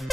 Salla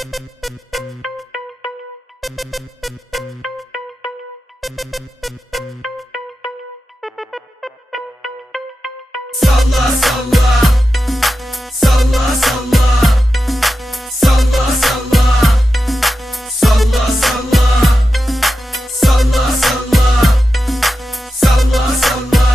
salla. Salla salla. Salla salla. Salla salla. Salla salla. Salla salla.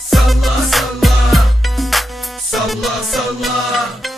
Salla salla. Salla salla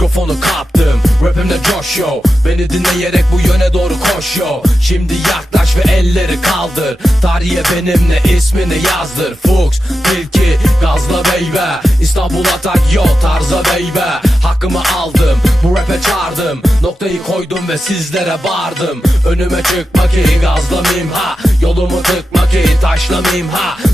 Mikrofonu kaptım. Rapimde coş yo. Beni dinleyerek bu yöne doğru koş yo. Şimdi yaklaş ve elleri kaldır. Tarihe benimle ismini yazdır. Fuchs, Tilki, Gazla Beybe. İstanbul atak yo tarza beybe. Hakkımı aldım bu rap'e çağırdım. Noktayı koydum ve sizlere bağırdım Önüme çıkma ki gazlamayayım ha. Yolumu tıkma ki taşlamayayım ha.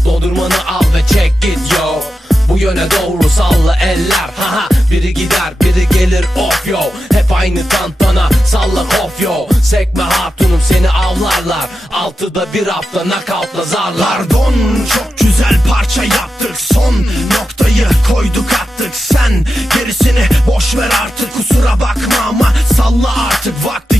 Dondurmanı al ve çek git yo. Bu yöne doğru salla eller haha Biri gider biri gelir of yo. Hep aynı tantana salla kof yo. Sekme hatunum seni avlarlar. Altıda bir hafta knockoutla zarlar. Pardon çok güzel parça yaptık. Son noktayı koyduk attık. Sen gerisini boş ver artık. Kusura bakma ama salla artık. Vakti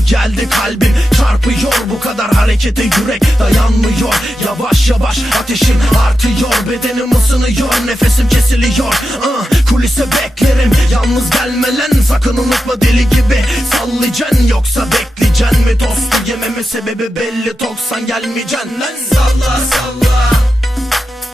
geldi kalbim çarpıyor Bu kadar harekete yürek. Dayanmıyor. Yavaş yavaş ateşim artıyor. Bedenim ısınıyor. Nefesim kesiliyor. Ah, Kulise beklerim. Yalnız gelme lan Sakın unutma deli gibi. Sallayacaksın Yoksa bekleyeceksin mi? Tostu yememe sebebi belli. Toksan gelmeyeceksin lan. Salla salla.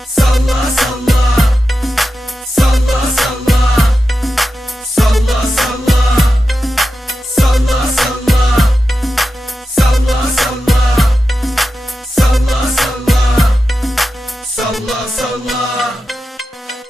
Salla salla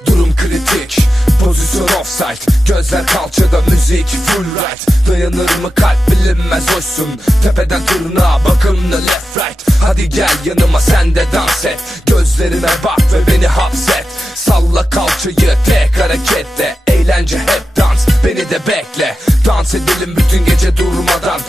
Durum kritik Pozisyon offside. Gözler kalçada müzik full right. Dayanır mı kalp bilinmez hoşsun Tepeden tırnağa bakımlı left right. Hadi gel yanıma sen de dans et. Gözlerime bak ve beni hapset. Salla kalçayı tek hareketle. Eğlence hep dans beni de bekle. Dans edelim bütün gece durmadan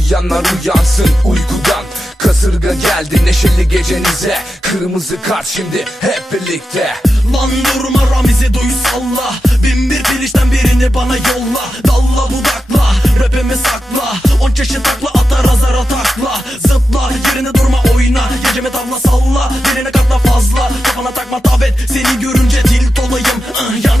Uyuyanlar uyansın uykudan. Kasırga geldi neşeli gecenize. Kırmızı kart şimdi hep birlikte. Lan durma Ramiz'i duy salla. Bin bir bilişten birini bana yolla. Dalla budakla rapimi sakla. On çeşit takla atar azara takla Zıpla yerine durma oyna. Geceme tavla salla. Diline katla fazla. Kafana takma tabet Seni görünce tilt olayım Yan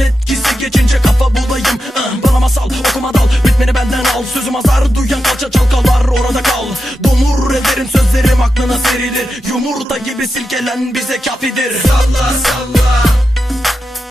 etkisi geçince kafa bulayım. Bana masal okuma dal. Bitmeni benden al Sözüm azar serilir Yumurta gibi silkelen bize kafidir. Salla salla.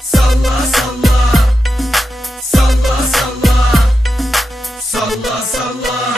Salla salla. Salla salla. Salla salla.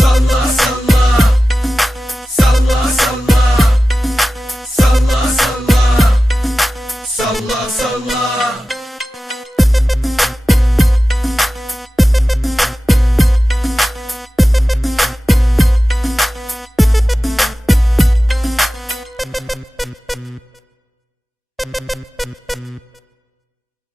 Salla salla. Salla salla. Salla salla. Salla salla